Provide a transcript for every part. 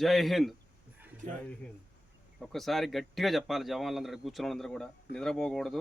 జై హింద్. జై హింద్. ఒక్కసారి గట్టిగా చెప్పాలి జవాన్లందరూ కూర్చున్న వాళ్ళందరూ కూడా. నిద్రపోకూడదు.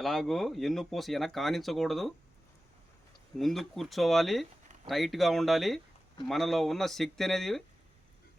ఎలాగో ఎన్ను పూస వెనక కానించకూడదు ముందు కూర్చోవాలి టైట్గా ఉండాలి. మనలో ఉన్న శక్తి అనేది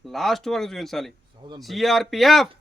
లాస్ట్ వరకు చూపించాలి. సిఆర్పిఎఫ్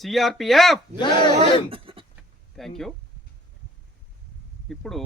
సిఆర్పిఎఫ్ థ్యాంక్ యూ ఇప్పుడు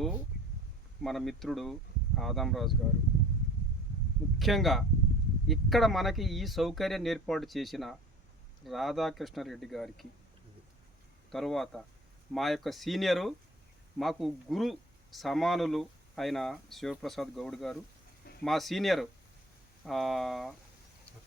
మన మిత్రుడు ఆదాం రాజు గారు. ముఖ్యంగా ఇక్కడ మనకి ఈ సౌకర్యాన్ని ఏర్పాటు చేసిన రాధాకృష్ణారెడ్డి గారికి తరువాత మా యొక్క సీనియరు మాకు గురు సమానులు అయిన శివప్రసాద్ గౌడ్ గారు మా సీనియరు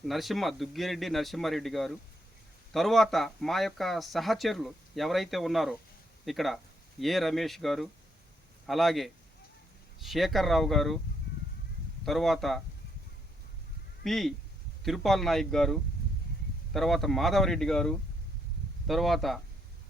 నరసింహ దుగ్గిరెడ్డి నరసింహారెడ్డి గారు తరువాత మా యొక్క సహచరులు ఎవరైతే ఉన్నారో ఇక్కడ ఏ రమేష్ గారు అలాగే శేఖర్ రావు గారు తరువాత పి. తిరుపాల్ నాయక్ గారు తర్వాత మాధవరెడ్డి గారు తర్వాత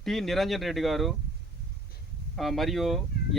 టి. నిరంజన్ రెడ్డి గారు మరియు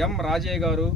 ఎం. రాజయ్య గారు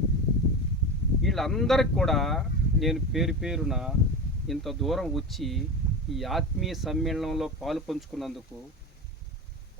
వీళ్ళందరికి కూడా నేను పేరు పేరున ఇంత దూరం వచ్చి ఈ ఆత్మీయ సమ్మేళనంలో పాలు పంచుకున్నందుకు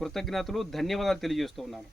కృతజ్ఞతలు ధన్యవాదాలు తెలియజేస్తూ ఉన్నాను.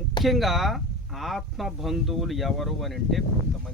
ముఖ్యంగా ఆత్మ బంధువులు ఎవరు అని అంటే కొంతమంది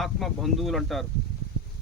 ఆత్మ బంధువులు అంటారు.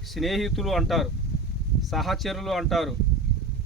స్నేహితులు అంటారు. సహచరులు అంటారు.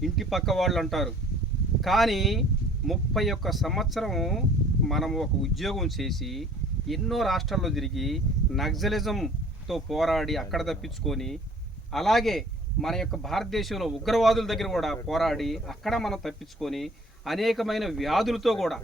ఇంటి పక్క వాళ్ళు అంటారు. కానీ ముప్పై ఒక్క సంవత్సరం మనం ఒక ఉద్యోగం చేసి ఎన్నో రాష్ట్రాల్లో తిరిగి నక్సలిజంతో పోరాడి అక్కడ తప్పించుకొని అలాగే మన యొక్క భారతదేశంలో ఉగ్రవాదుల దగ్గర కూడా పోరాడి అక్కడ మనం తప్పించుకొని అనేకమైన వ్యాధులతో కూడా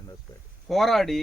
పోరాడి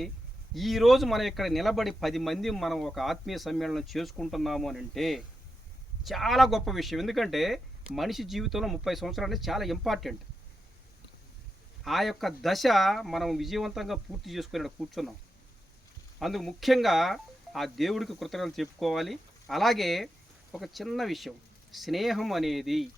ఈరోజు మనం ఇక్కడ నిలబడి పది మంది మనం ఒక ఆత్మీయ సమ్మేళనం చేసుకుంటున్నాము అని అంటే చాలా గొప్ప విషయం. ఎందుకంటే మనిషి జీవితంలో ముప్పై సంవత్సరాలు అనేది చాలా ఇంపార్టెంట్ ఆ యొక్క దశ మనం విజయవంతంగా పూర్తి చేసుకుని ఇక్కడ కూర్చున్నాం. అందుకు ముఖ్యంగా ఆ దేవుడికి కృతజ్ఞతలు చెప్పుకోవాలి. అలాగే ఒక చిన్న విషయం. స్నేహం అనేది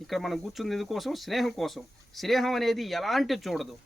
ఇక్కడ మనం కూర్చుంది ఎందుకోసం? స్నేహం కోసం. స్నేహం అనేది ఎలాంటి చూడదు.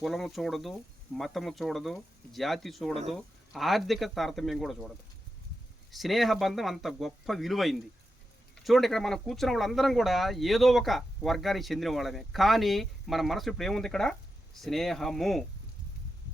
కులము చూడదు మతము చూడదు జాతి చూడదు ఆర్థిక తారతమ్యం కూడా చూడదు. స్నేహ బంధం అంత గొప్ప విలువైంది. చూడండి ఇక్కడ మనం కూర్చున్న వాళ్ళందరం కూడా ఏదో ఒక వర్గానికి చెందిన వాళ్ళమే. కానీ మన మనసు ఇప్పుడు ఏముంది ఇక్కడ? స్నేహము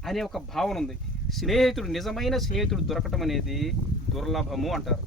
అనే ఒక భావన ఉంది. స్నేహితుడు నిజమైన స్నేహితుడు దొరకటం అనేది దుర్లభము అంటారు.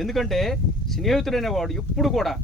ఎందుకంటే స్నేహితుడు అనేవాడు ఎప్పుడు కూడా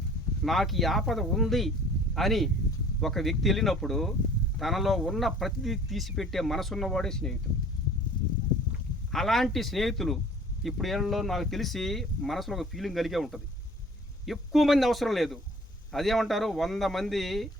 నాకు ఈ ఆపద ఉంది అని ఒక వ్యక్తి వెళ్ళినప్పుడు తనలో ఉన్న ప్రతిదీ తీసిపెట్టే మనసున్నవాడే స్నేహితుడు. అలాంటి స్నేహితులు ఇప్పుడు ఏళ్ళలో నాకు తెలిసి మనసులో ఒక ఫీలింగ్ కలిగే ఉంటుంది. ఎక్కువ మంది అవసరం లేదు. అదేమంటారు? వంద మంది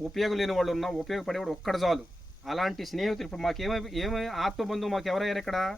ఉపయోగం లేని వాళ్ళు ఉన్నా ఉపయోగపడేవాడు ఒక్కడ చాలు. అలాంటి స్నేహితులు ఇప్పుడు మాకేమై ఏమై ఆత్మబంధువు మాకు ఎవరయ్యారు ఇక్కడ?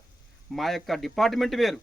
మా యొక్క డిపార్ట్మెంట్ వేరు.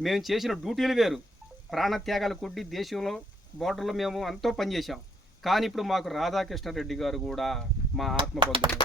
మేము చేసిన డ్యూటీలు వేరు. ప్రాణత్యాగాలు కొట్టి దేశంలో బోర్డర్లో మేము అంతో పనిచేసాం కానీ ఇప్పుడు మాకు రాధాకృష్ణారెడ్డి గారు కూడా మా ఆత్మబంధువు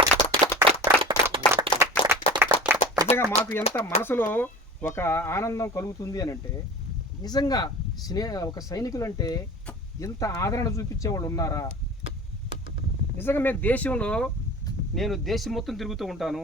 నిజంగా మాకు ఎంత మనసులో ఒక ఆనందం కలుగుతుంది అని అంటే నిజంగా స్నే ఒక సైనికులు అంటే ఇంత ఆదరణ చూపించే వాళ్ళు ఉన్నారా? నిజంగా మేము దేశంలో నేను దేశం మొత్తం తిరుగుతూ ఉంటాను.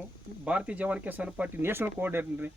భారతీయ జవాన్ కిసాన్ పార్టీ నేషనల్ కోఆర్డినేటర్ని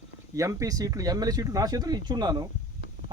ఎంపీ సీట్లు ఎమ్మెల్యే సీట్లు నా చేతులు ఇచ్చున్నాను.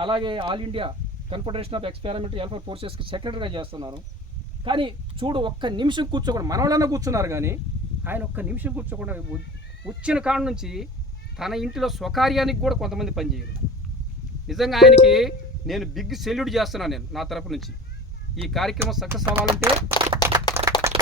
అలాగే ఆల్ ఇండియా కన్ఫెడరేషన్ ఆఫ్ ఎక్స్పెరిమెంటరీ ఎల్ఫర్ ఫోర్సెస్కి సెక్రటరీగా చేస్తున్నాను. కానీ చూడు ఒక్క నిమిషం కూర్చోకుండా మనవాళ్ళన్నా కూర్చున్నారు కానీ ఆయన ఒక్క నిమిషం కూర్చోకుండా వచ్చిన కాడ నుంచి తన ఇంటిలో స్వకార్యానికి కూడా కొంతమంది పనిచేయరు నిజంగా ఆయనకి నేను బిగ్ సెల్యూట్ చేస్తున్నాను నేను నా తరపు నుంచి. ఈ కార్యక్రమం సక్సెస్ అవ్వాలంటే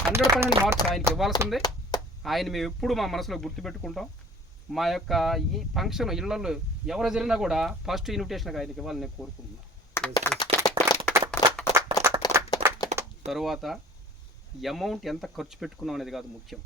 హండ్రెడ్ పర్సెంట్ మార్క్స్ ఆయనకి ఇవ్వాల్సిందే. ఆయన మేము ఎప్పుడు మా మనసులో గుర్తుపెట్టుకుంటాం. మా యొక్క ఈ ఫంక్షన్ ఇళ్ళలో ఎవరు జరిగినా కూడా ఫస్ట్ ఇన్విటేషన్ ఆయనకి ఇవ్వాలని నేను కోరుకుంటున్నాను. తరువాత అమౌంట్ ఎంత ఖర్చు పెట్టుకున్నాం అనేది కాదు ముఖ్యం.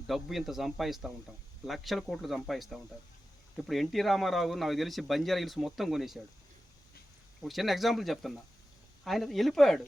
డబ్బు ఇంత సంపాదిస్తూ ఉంటాం. లక్షల కోట్లు సంపాదిస్తూ ఉంటారు. ఇప్పుడు ఎన్టీ రామారావు నాకు తెలిసి బంజారా హిల్స్ మొత్తం కొనేశాడు. ఒక చిన్న ఎగ్జాంపుల్ చెప్తున్నా. ఆయన వెళ్ళిపోయాడు.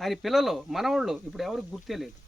ఆయన పిల్లలు మనవాళ్ళు ఇప్పుడు ఎవరికి గుర్తే లేదు.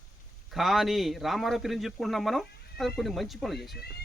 కానీ రామారావు పేరుని చెప్పుకుంటున్నాం మనం? అది కొన్ని మంచి పనులు చేశాడు.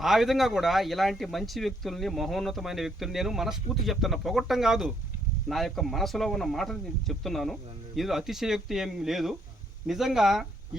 ఆ విధంగా కూడా ఇలాంటి మంచి వ్యక్తుల్ని మహోన్నతమైన వ్యక్తుల్ని నేను మనస్ఫూర్తి చెప్తున్నా. పొగట్టం కాదు. నా యొక్క మనసులో ఉన్న మాటలు నేను చెప్తున్నాను. ఇది అతిశయోక్తి ఏం లేదు. నిజంగా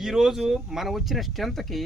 ఈరోజు మనం వచ్చిన స్ట్రెంత్కి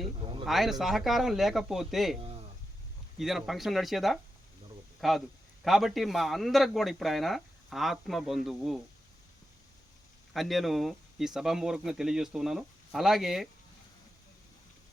ఆయన సహకారం లేకపోతే ఇదేనా ఫంక్షన్ నడిచేదా? కాదు. కాబట్టి మా అందరికి కూడా ఇప్పుడు ఆయన ఆత్మ బంధువు అని నేను ఈ సభామూలకంగా తెలియజేస్తున్నాను అలాగే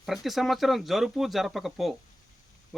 ప్రతి సంవత్సరం జరుపు జరపకపో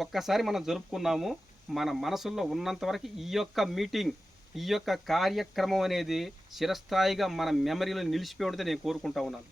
ఒక్కసారి మనం జరుపుకున్నాము. మన మనసుల్లో ఉన్నంత వరకు ఈ యొక్క మీటింగ్ ఈ యొక్క కార్యక్రమం అనేది చిరస్థాయిగా మన మెమరీలో నిలిచిపోయి నేను కోరుకుంటా ఉన్నాను.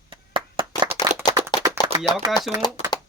ఈ అవకాశం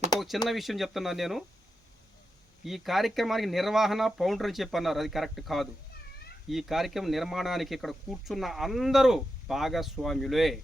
ఇంకొక చిన్న విషయం చెప్తున్నాను నేను. ఈ కార్యక్రమానికి నిర్వహణ పౌండర్ అని చెప్పి అన్నారు అది కరెక్ట్ కాదు. ఈ కార్యక్రమం నిర్మాణానికి ఇక్కడ కూర్చున్న అందరూ భాగస్వాములే.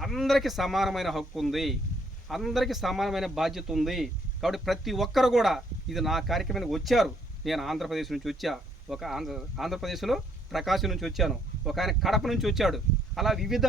అందరికీ సమానమైన హక్కు ఉంది. అందరికీ సమానమైన బాధ్యత ఉంది. కాబట్టి ప్రతి ఒక్కరు కూడా ఇది నా కార్యక్రమానికి వచ్చారు. నేను ఆంధ్రప్రదేశ్ నుంచి వచ్చా. ఒక ఆంధ్ర ఆంధ్రప్రదేశ్లో ప్రకాశం నుంచి వచ్చాను. ఒక ఆయన కడప నుంచి వచ్చాడు. అలా వివిధ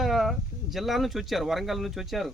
జిల్లాల నుంచి వచ్చారు. వరంగల్ నుంచి వచ్చారు.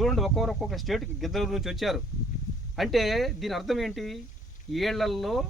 చూడండి ఒక్కొక్కరు ఒక్కొక్క స్టేట్ గిద్దరు నుంచి వచ్చారు. అంటే దీని అర్థం ఏంటి? ఏళ్ళల్లో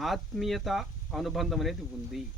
ఆత్మీయత అనుబంధం అనేది ఉంది.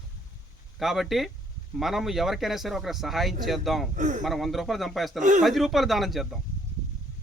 కాబట్టి మనము ఎవరికైనా సరే ఒకరికి సహాయం చేద్దాం. మనం వంద రూపాయలు సంపాదిస్తున్నాం. పది రూపాయలు దానం చేద్దాం.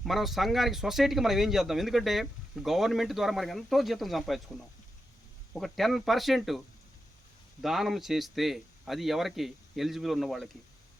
మనం సంఘానికి సొసైటీకి మనం ఏం చేద్దాం? ఎందుకంటే గవర్నమెంట్ ద్వారా మనం ఎంతో జీతం సంపాదించుకున్నాం. ఒక టెన్ పర్సెంట్ దానం చేస్తే అది ఎవరికి? ఎలిజిబుల్ ఉన్న వాళ్ళకి.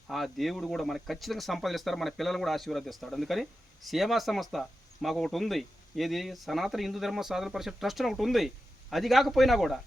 ఆ దేవుడు కూడా మనకి ఖచ్చితంగా సంపాదిస్తారు మన పిల్లలు కూడా ఆశీర్వదిస్తాడు అందుకని సేవా సంస్థ మాకు ఒకటి ఉంది. ఏది? సనాతన హిందూ ధర్మ సాధన పరిషత్ ట్రస్ట్ అని ఒకటి ఉంది. అది కాకపోయినా కూడా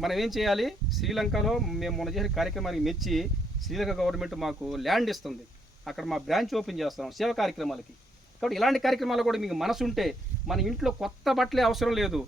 మనం ఏం చేయాలి? శ్రీలంకలో మేము మొన్న చేసిన కార్యక్రమానికి మెచ్చి శ్రీలంక గవర్నమెంట్ మాకు ల్యాండ్ ఇస్తుంది. అక్కడ మా బ్రాంచ్ ఓపెన్ చేస్తాం సేవా కార్యక్రమాలకి. కాబట్టి ఇలాంటి కార్యక్రమాలు కూడా మీకు మనసు ఉంటే మన ఇంట్లో కొత్త బట్టలే అవసరం లేదు.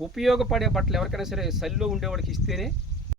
ఉపయోగపడే బట్టలు ఎవరికైనా సరే సరిలో ఉండేవాడికి ఇస్తేనే